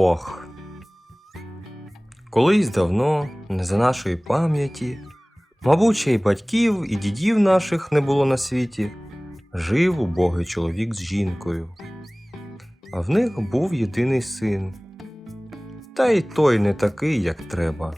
Ох. Колись давно, не за нашої пам'яті, мабуть, ще й батьків, і дідів наших не було на світі, жив убогий чоловік з жінкою. А в них був єдиний син. Та й той не такий, як треба.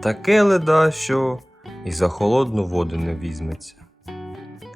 Таке леда, що і за холодну воду не візьметься.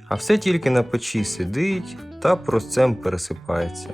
А все тільки на печі сидить та простцем пересипається.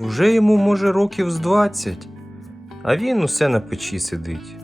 Вже йому, може, років з двадцять, а він усе на печі сидить.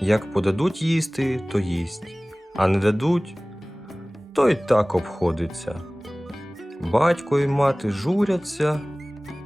Як подадуть їсти, то їсть, а не дадуть, то й так обходиться. Батько і мати журяться.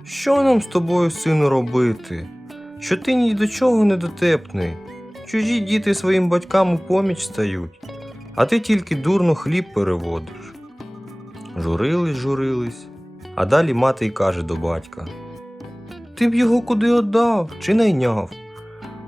Що нам з тобою, сину, робити? Що ти ні до чого не дотепний. Чужі діти своїм батькам у поміч стають, а ти тільки дурно хліб переводиш. Журились, журились, а далі мати й каже до батька: Ти б його куди отдав чи найняв?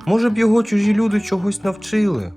Може б його чужі люди чогось навчили.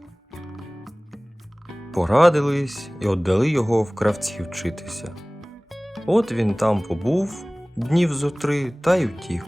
Порадились і отдали його в кравці вчитися. От він там побув днів зо три та й втік.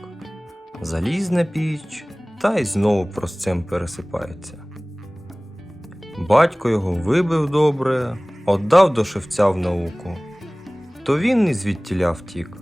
Заліз на піч та й знову простцем пересипається. Батько його вибив добре, отдав до шевця в науку. То він і звідтіля втік.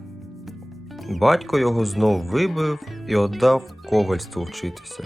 Батько його знов вибив і отдав ковальству вчитися.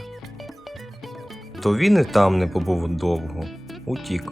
То він і там не побув довго, утік.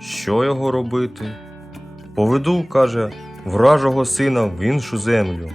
Що його робити? Поведу, каже, вражого сина в іншу землю.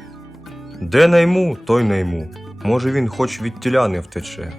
Де найму, той найму. Може він хоч від тіля не втече.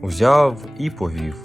Узяв і повів.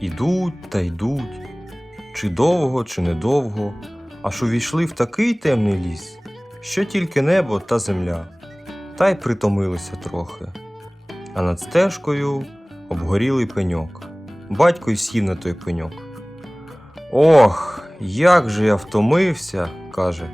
Ідуть та йдуть, чи довго, чи недовго, аж увійшли в такий темний ліс, що тільки небо та земля, та й притомилися трохи. А над стежкою обгорілий пеньок. Батько й сів на той пеньок. Ох, як же я втомився, каже,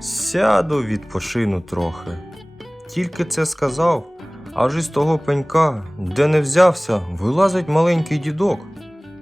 сяду відпочину трохи. Тільки це сказав, аж із того пенька, де не взявся, вилазить маленький дідок.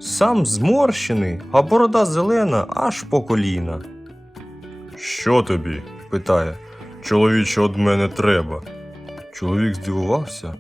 Сам зморщений, а борода зелена аж по коліна. Що тобі? питає. Чоловіче, од мене треба. Чоловік здивувався.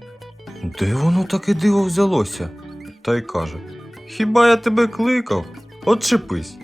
Де воно таке диво взялося? Та й каже: Хіба я тебе кликав? Отчепись.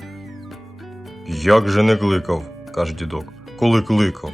Як же не кликав, каже дідок, коли кликав.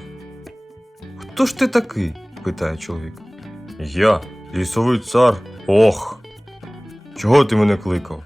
Хто ж ти такий? питає чоловік. Я, лісовий цар, ох. Чого ти мене кликав?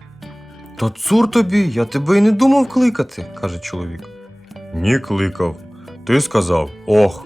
Та цур тобі, я тебе й не думав кликати, каже чоловік. Ні кликав. Ти сказав ох.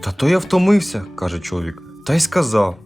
Та то я втомився, каже чоловік, та й сказав,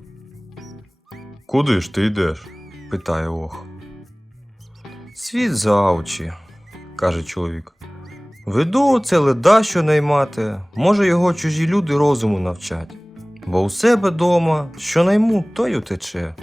Куди ж ти йдеш? питає ох. Світ за очі, каже чоловік. Веду це леда, що наймати, може його чужі люди розуму навчать, бо у себе дома, що найму, той утече.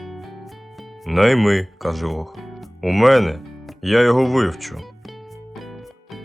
Найми, каже ох. У мене я його вивчу.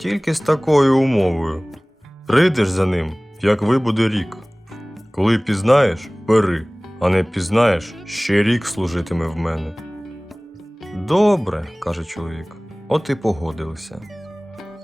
Тільки з такою умовою. Прийдеш за ним, як вибуде рік. Коли пізнаєш, бери, а не пізнаєш, ще рік служитиме в мене. Добре, каже чоловік, от і погодилися.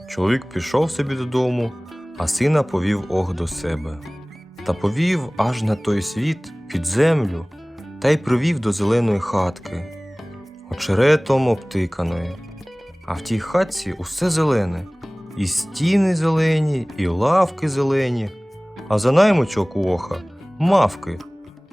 Чоловік пішов собі додому, а сина повів ох до себе. Та повів аж на той світ під землю та й привів до зеленої хатки, очеретом обтиканої. А в тій хатці усе зелене, і стіни зелені, і лавки зелені, а за наймичок у оха мавки,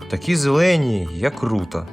такі зелені, як рута.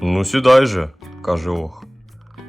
Ну, сідай же, каже ох.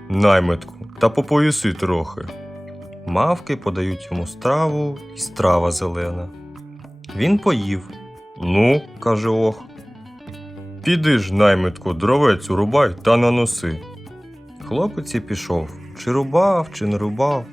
Наймитку, та попоїси трохи. Мавки подають йому страву, і страва зелена. Він поїв, Ну, каже ох. піди ж, наймитку, дровець урубай та наноси. Хлопець і пішов, чи рубав, чи не рубав.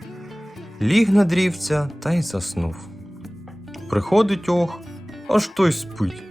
Ліг на дрівця та й заснув. Приходить ох, аж той спить.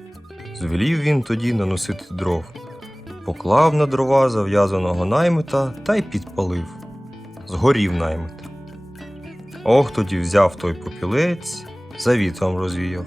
Звелів він тоді наносити дров. Поклав на дрова зав'язаного наймита та й підпалив. Згорів наймит. Ох тоді взяв той попілець, за вітром розвіяв,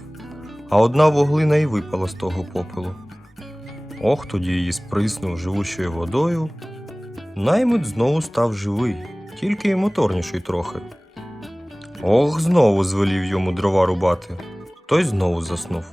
а одна вуглина й випала з того попелу. Ох тоді її сприснув живучою водою, Наймит знову став живий, тільки й моторніший трохи. Ох, знову звелів йому дрова рубати. той знову заснув.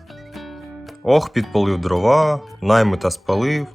Ох, підпалив дрова, наймита спалив,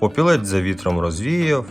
попілець за вітром розвіяв.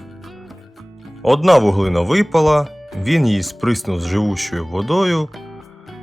Одна вуглина випала, він її сприснув з живущою водою.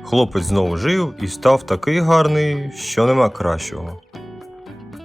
Хлопець знову жив і став такий гарний, що нема кращого.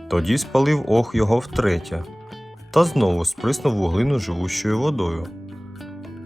Тоді спалив ох його втретє, та знову сприснув вуглину живущою водою.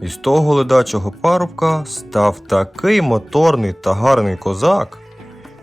І з того ледачого парубка став такий моторний та гарний козак,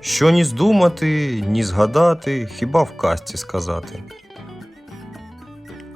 що ні здумати, ні згадати, хіба в казці сказати.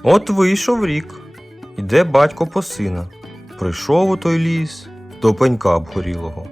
От вийшов рік, іде батько по сина. Прийшов у той ліс до пенька обгорілого,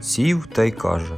сів та й каже: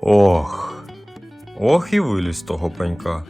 Ох, ох і виліз того пенька.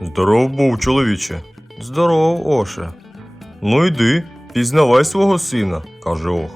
Здоров був, чоловіче. Здоров, Оше. Ну йди, пізнавай свого сина, каже ох.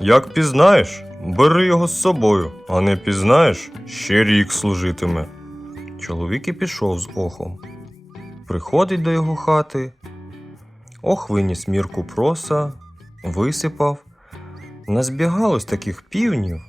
Як пізнаєш, бери його з собою, а не пізнаєш, ще рік служитиме. Чоловік і пішов з охом. Приходить до його хати. Ох виніс мірку проса, висипав. Назбігалось таких півнів.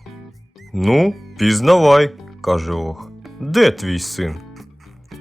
Ну, пізнавай, каже ох. Де твій син?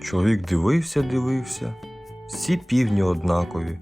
Чоловік дивився, дивився. Всі півні однакові.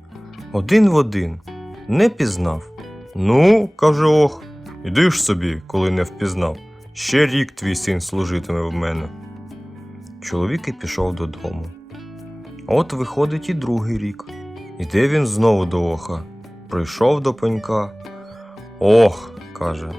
Один в один. Не пізнав. Ну, каже ох, іди ж собі, коли не впізнав. Ще рік твій син служитиме в мене. Чоловік і пішов додому. От виходить і другий рік. Іде він знову до оха. Прийшов до пенька. Ох, каже.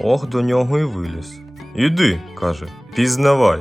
Ох до нього і виліз. Іди, каже, пізнавай.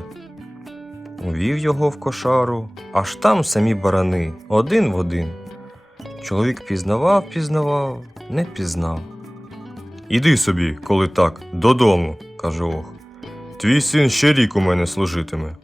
Увів його в кошару, аж там самі барани, один в один. Чоловік пізнавав, пізнавав, не пізнав. Іди собі, коли так, додому, каже ох. Твій син ще рік у мене служитиме.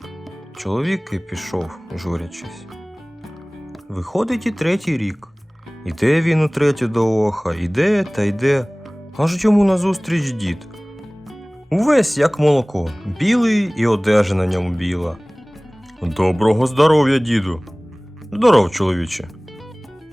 Чоловік і пішов, журячись. Виходить і третій рік. Іде він у третю до оха, іде та йде, аж йому назустріч дід. Увесь як молоко, білий і одежа на ньому біла. Доброго здоров'я, діду. Здоров, чоловіче.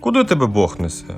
Куди тебе Бог несе?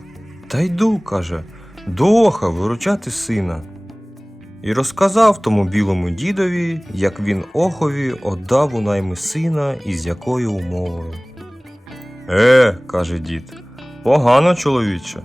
Та йду, каже, до оха виручати сина. І розказав тому білому дідові, як він охові отдав у найми сина і з якою умовою. Е, каже дід, погано, чоловіче.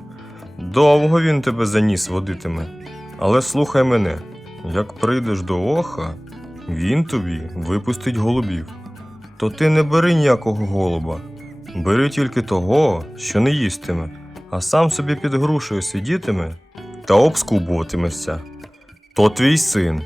Довго він тебе за ніс водитиме. Але слухай мене, як прийдеш до оха, він тобі випустить голубів. То ти не бери ніякого голуба, бери тільки того, що не їстиме, а сам собі під грушею сидітиме та обскубуватимешся. То твій син.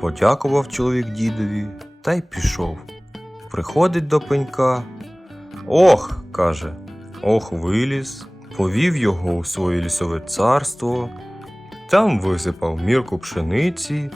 Подякував чоловік дідові та й пішов. Приходить до пенька. Ох, каже, ох, виліз, повів його у своє лісове царство, там висипав мірку пшениці,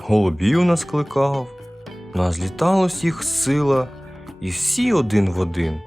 голубів наскликав, назліталось їх сила, і всі один в один.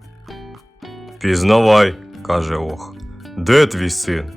Пізнавай, каже ох, де твій син?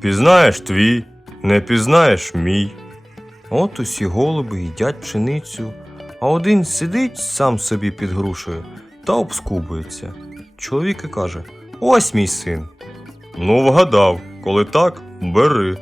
Пізнаєш твій, не пізнаєш мій. От усі голуби їдять пшеницю, а один сидить сам собі під грушею та обскубується. Чоловік і каже: Ось мій син. Ну, вгадав, коли так, бери.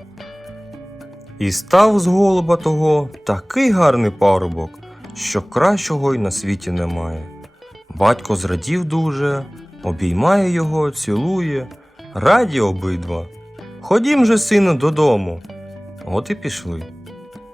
І став з голуба того такий гарний парубок, що кращого й на світі немає. Батько зрадів дуже, обіймає його, цілує, раді обидва. Ходім же, сину, додому. От і пішли.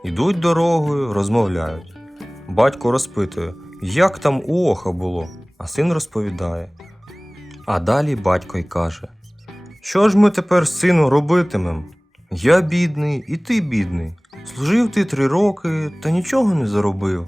Ідуть дорогою, розмовляють. Батько розпитує, як там у оха було, а син розповідає. А далі батько й каже: Що ж ми тепер, сину, робитимем? Я бідний, і ти бідний. Служив ти три роки та нічого не заробив.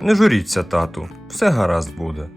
Не журіться, тату, все гаразд буде.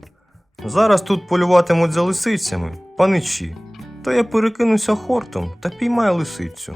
Зараз тут полюватимуть за лисицями, паничі. То я перекинуся хортом та піймаю лисицю.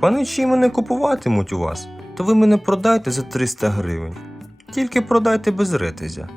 Паничі мене купуватимуть у вас, то ви мене продайте за 300 гривень. Тільки продайте без ретезя.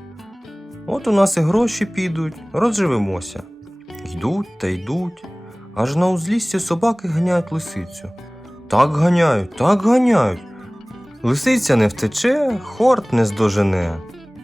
От у нас і гроші підуть, розживемося. Йдуть та йдуть, аж на узліссі собаки ганяють лисицю. Так ганяють, так ганяють. Лисиця не втече, хорт не здожене.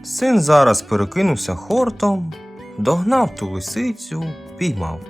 Син зараз перекинувся хортом, догнав ту лисицю, піймав.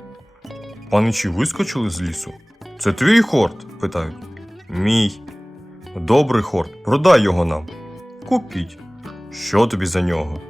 Паничі вискочили з лісу. Це твій хорт? питають. Мій. Добрий хорт, продай його нам. Купіть. Що тобі за нього?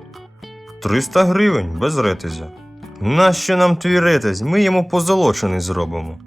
300 гривень без ретезя. Нащо нам твій ретезь? Ми йому позолочений зробимо.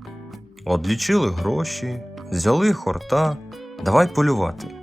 Одлічили гроші, взяли хорта, давай полювати.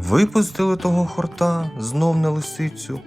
Випустили того хорта знов на лисицю.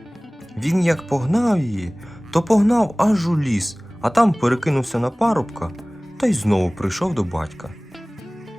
Він як погнав її, то погнав аж у ліс, а там перекинувся на парубка та й знову прийшов до батька.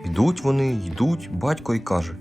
Йдуть вони, йдуть, батько й каже: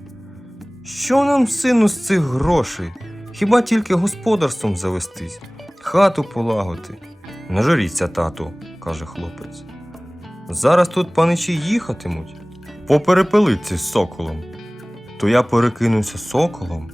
Що нам, сину, з цих грошей? Хіба тільки господарством завестись, хату полагодити. Не журіться, тату, каже хлопець. Зараз тут паничі їхатимуть. Поперепелиться з соколом. То я перекинуся соколом,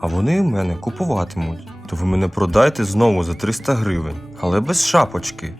а вони в мене купуватимуть. То ви мене продайте знову за 300 гривень, але без шапочки.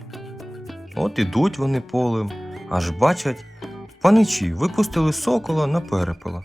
От ідуть вони полем, аж бачать, паничі випустили сокола на перепела.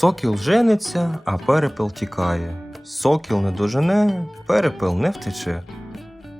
Сокіл жениться, а перепел тікає. Сокіл не дожене, перепел не втече.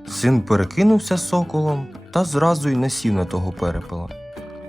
Син перекинувся соколом та зразу й насів на того перепела.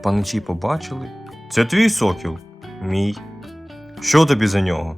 Паничі побачили. Це твій сокіл? Мій. Що тобі за нього?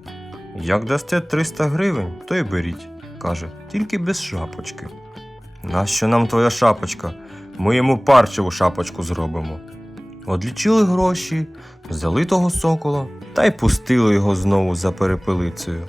Як дасте 300 гривень, то й беріть, каже, тільки без шапочки. Нащо нам твоя шапочка? Ми йому парчеву шапочку зробимо. Одлічили гроші, взяли того сокола та й пустили його знову за перепелицею.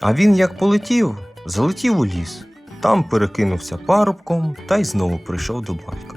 А він як полетів, залетів у ліс, там перекинувся парубком та й знову прийшов до батька.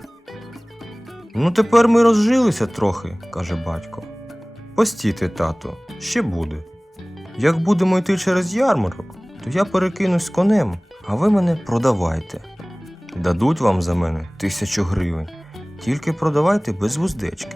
Ну, тепер ми розжилися трохи, каже батько. Постійте, тато, ще буде. Як будемо йти через ярмарок, то я перекинусь конем, а ви мене продавайте. Дадуть вам за мене тисячу гривень, тільки продавайте без вуздечки.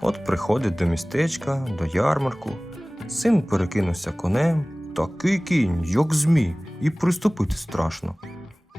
От приходить до містечка, до ярмарку, син перекинувся конем, такий кінь, як змій, і приступити страшно.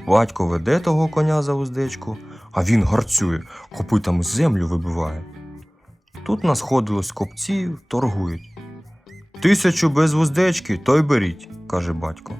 Батько веде того коня за вуздечку, а він гарцює, копитами землю вибиває. Тут насходилось копців, торгують. Тисячу без вуздечки, то й беріть, каже батько.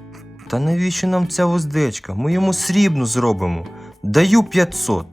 Та навіщо нам ця вуздечка? Ми йому срібну зробимо. Даю 500.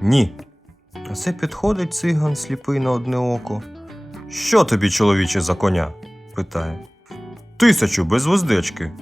Ні. А це підходить циган сліпий на одне око. Що тобі, чоловіче, за коня? питає. Тисячу без вуздечки.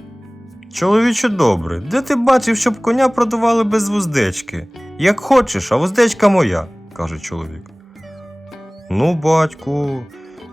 Чоловіче добре, де ти бачив, щоб коня продавали без вуздечки? Як хочеш, а вуздечка моя, каже чоловік. Ну, батьку,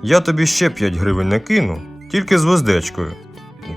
я тобі ще 5 гривень накину, тільки з вуздечкою,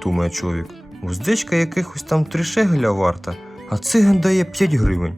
думає чоловік. Вуздечка якихось там три шегеля варта, а циган дає 5 гривень.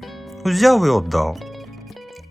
Узяв і отдав.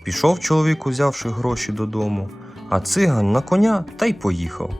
Пішов чоловік, узявши гроші додому, а циган на коня та й поїхав.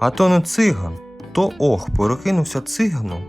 А то не циган, то ох, перекинувся циганом.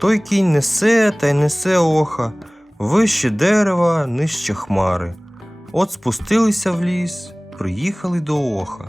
Той кінь несе та й несе оха, вище дерева, нижче хмари. От спустилися в ліс, приїхали до оха.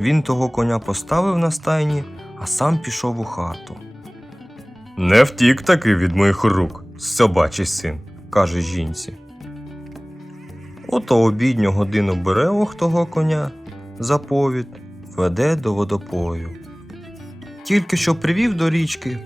Він того коня поставив на стайні, а сам пішов у хату. Не втік таки від моїх рук, собачий син, каже жінці. Ото обідню годину бере ох того коня за повід, веде до водопою. Тільки що привів до річки,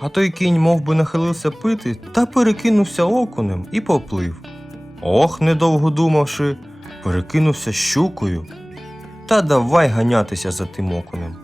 а той кінь мов би нахилився пити та перекинувся окунем і поплив. Ох, недовго думавши, перекинувся щукою та давай ганятися за тим окунем.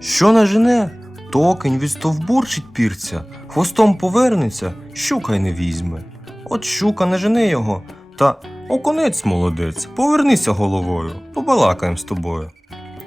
Що нажене, то окінь відстовбурчить пірця, хвостом повернеться, щука й не візьме. От щука не жене його, та окунець молодець, повернися головою, побалакаєм з тобою.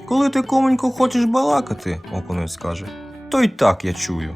Коли ти, коменько, хочеш балакати, окунець каже, то й так я чую.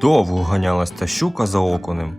Довго ганялась та щука за окунем,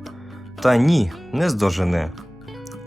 та ні, не здожене.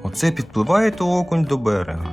Оце підпливає то окунь до берега,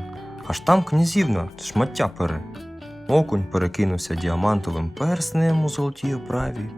аж там князівна шмаття пере. Окунь перекинувся діамантовим перснем у золотій оправі.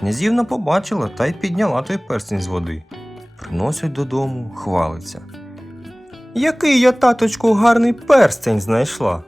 Князівна побачила та й підняла той перстень з води. Приносять додому, хвалиться. Який я, таточку, гарний перстень знайшла.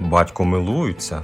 Батько милується,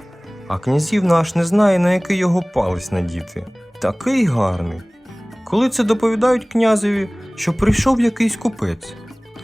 а князівна аж не знає, на який його палець надіти. Такий гарний. Коли це доповідають князеві, що прийшов якийсь купець,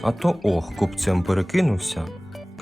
а то ох, купцем перекинувся.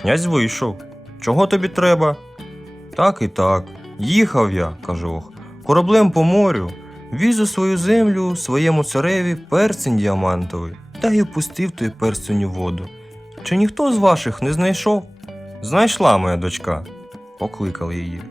Князь вийшов. Чого тобі треба? Так і так. Їхав я, каже ох, кораблем по морю, віз у свою землю своєму цареві перстень діамантовий, та й опустив той перстень у воду. Чи ніхто з ваших не знайшов? Знайшла моя дочка, покликали її.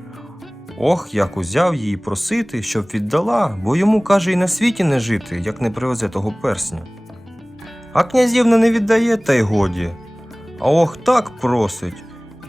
Ох, як узяв її просити, щоб віддала, бо йому каже і на світі не жити, як не привезе того персня. А князівна не віддає, та й годі. А ох, так просить.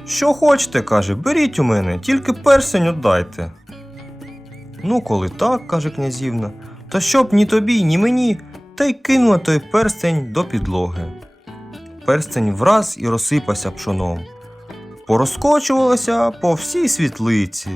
Що хочете, каже, беріть у мене, тільки персень отдайте. Ну, коли так, каже князівна, то щоб ні тобі, ні мені, та й кинула той перстень до підлоги. Перстень враз і розсипався пшоном. Порозкочувалося по всій світлиці.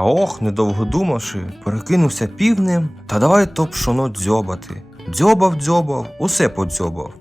А ох, недовго думавши, перекинувся півнем та давай то пшоно дзьобати. Дзьобав, дзьобав, усе подзьобав.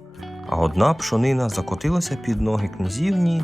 А одна пшонина закотилася під ноги князівні,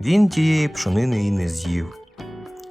він тієї пшонини і не з'їв.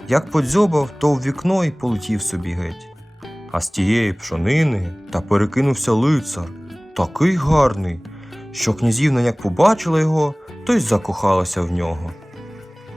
Як подзьобав, то в вікно й полетів собі геть. А з тієї пшонини та перекинувся лицар, такий гарний, що князівна як побачила його, то й закохалася в нього.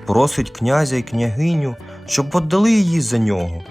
Просить князя й княгиню, щоб віддали її за нього.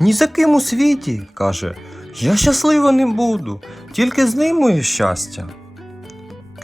Ні за ким у світі, каже, я щаслива не буду, тільки з ним моє щастя.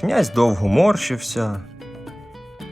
Князь довго морщився.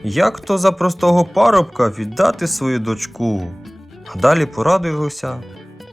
Як то за простого парубка віддати свою дочку? А далі порадилися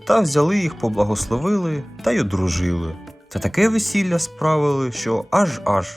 та взяли їх, поблагословили та й одружили. Та таке весілля справили, що аж аж.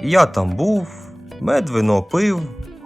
Я там був, мед вино пив,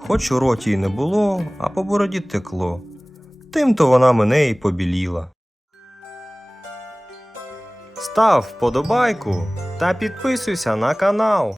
хоч у роті й не було, а по бороді текло. Тим-то вона мене й побіліла. Став вподобайку та підписуйся на канал.